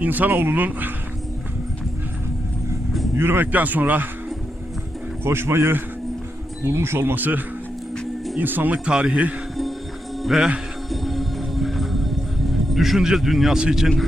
insanoğlunun yürümekten sonra koşmayı bulmuş olması insanlık tarihi ve düşünce dünyası için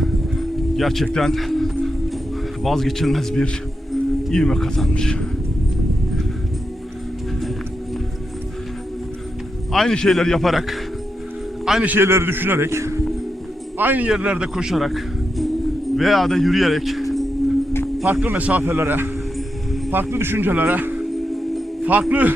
gerçekten vazgeçilmez bir ivme kazanmış. Aynı şeyleri yaparak, aynı şeyleri düşünerek, aynı yerlerde koşarak veya da yürüyerek farklı mesafelere, farklı düşüncelere, farklı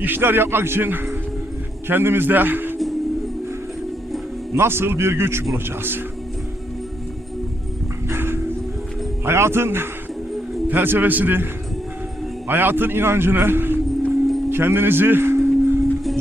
işler yapmak için kendimizde nasıl bir güç bulacağız? Hayatın felsefesini, hayatın inancını kendinizi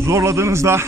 zorladığınızda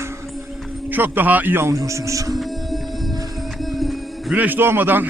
çok daha iyi anlıyorsunuz. Güneş doğmadan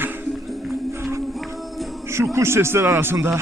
şu kuş sesleri arasında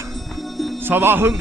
sabahın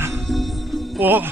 o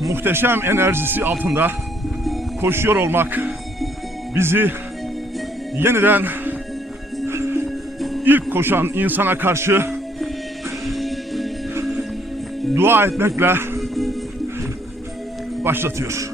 muhteşem enerjisi altında koşuyor olmak bizi yeniden ilk koşan insana karşı dua etmekle başlatıyor.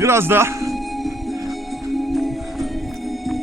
Biraz da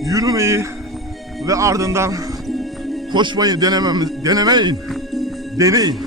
yürümeyi ve ardından koşmayı denememiz, denemeyin, deneyin.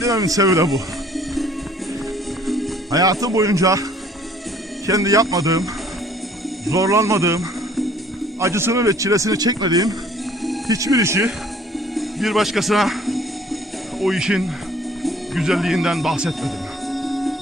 Dememin sebebi de bu. Hayatım boyunca kendi yapmadığım, zorlanmadığım, acısını ve çilesini çekmediğim hiçbir işi bir başkasına o işin güzelliğinden bahsetmedim.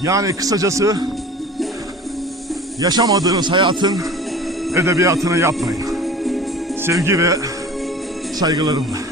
Yani kısacası yaşamadığınız hayatın edebiyatını yapmayın. Sevgi ve saygılarımla.